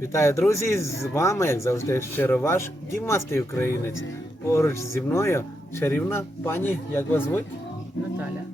Вітаю, друзі! З вами, як завжди, щиро ваш Дімастий українець. Поруч зі мною чарівна пані, як вас звуть? Наталя.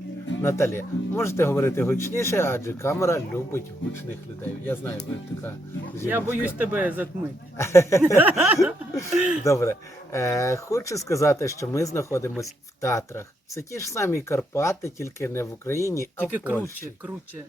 Наталія. Можете говорити гучніше, адже камера любить гучних людей. Я знаю, ви така жіночка. Я боюсь тебе затмити. Добре. Е, хочу сказати, що ми знаходимося в Татрах. Це ті ж самі Карпати, тільки не в Україні, а Тільки в Польщі. круче, круче.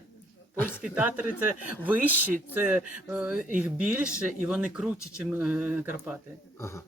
Польські театри це вищі, це е, їх більше і вони круче, ніж е, Карпати. Ага.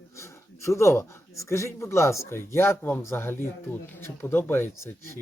Чудово. Скажіть, будь ласка, як вам взагалі тут? Чи подобається, чи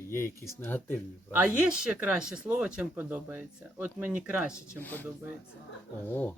є якісь негативні враження? А є ще краще слово, чим подобається. От мені краще, чим подобається. О,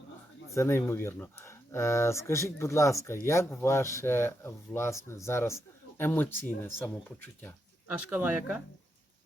це неймовірно. Е, скажіть, будь ласка, як ваше власне зараз емоційне самопочуття? А шкала яка?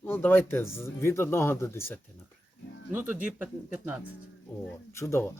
Ну, давайте з- від 1 до 10, наприклад. Ну тоді пят- 15. О, чудово.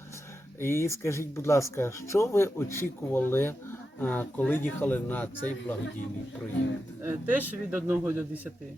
І скажіть, будь ласка, що ви очікували, е, коли їхали на цей благодійний проєкт? Е, Теж від 1 до 10.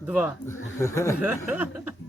Два.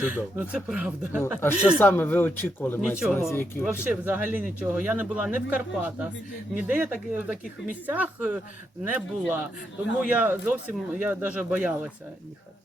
Чудово. Ну це правда. Ну, а що саме ви очікували? мається на Нічого, увазі, які вообще очікування? взагалі нічого. Я не була не в Карпатах, ніде я так, в таких місцях е, не була. Тому я зовсім я навіть боялася їхати.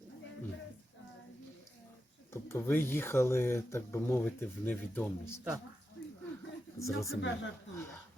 Тобто ви їхали, так би мовити, в невідомість. Так. Зрозуміло.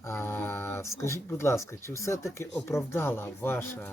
А скажіть, будь ласка, чи все-таки оправдала ваша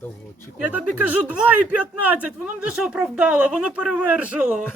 довгоочікувана... Я тобі кажу 2,15, воно не що оправдало, воно перевершило.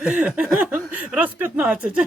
Раз 15.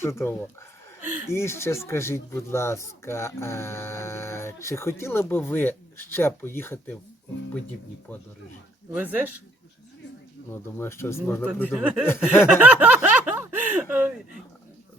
Чудово. І ще скажіть, будь ласка, е, чи хотіли би ви ще поїхати в подібні подорожі? Везеш? Ну, думаю, щось Ну, можна придумати.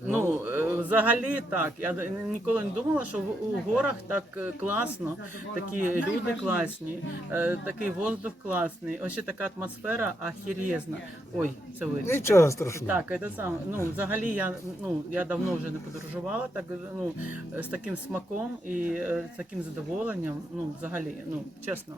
Ну, е, взагалі так. Я ніколи не думала, що в- у горах так е, класно, такі люди класні, е, такий воздух класний, ось ще така атмосфера ахірєзна. Ой, це ви. Нічого страшного. Так, це саме. Ну, взагалі, я ну я давно вже не подорожувала, так ну з таким смаком і е, з таким задоволенням. Ну, взагалі, ну чесно,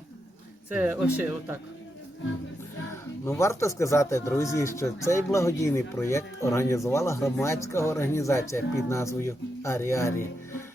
це вообще отак. Ну, варто сказати, друзі, що цей благодійний проєкт організувала громадська організація під назвою Аріарі.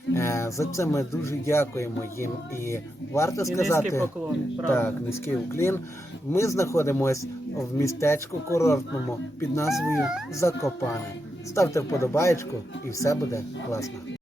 Е, За це ми дуже дякуємо їм. І варто І сказати, низький поклон, так, низький уклін. Ми знаходимося в містечку курортному під назвою Закопане. Ставте вподобаєчку і все буде класно.